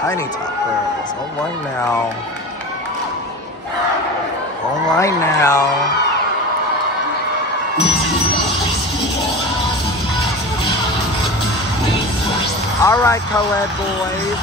Tiny toppers. All right now. All right now. All right, co-ed boys.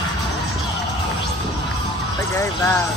They gave that.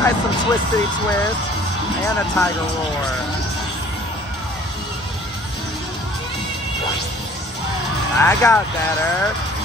Right, some twisty twist and a tiger roar. I got better.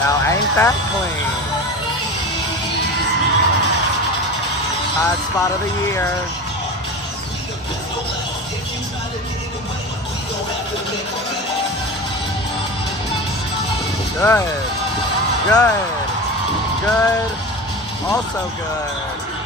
Now ain't that clean? Hot spot of the year. Good. Good. Good. Also good.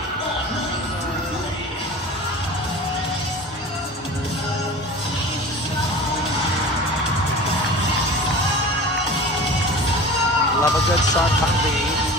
Love a good sharp beat.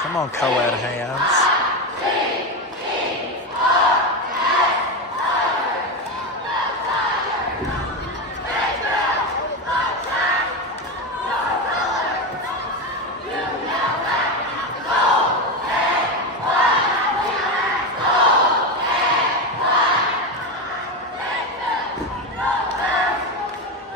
Come on, co-ed hands.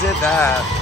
Did that.